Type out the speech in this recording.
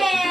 Yeah.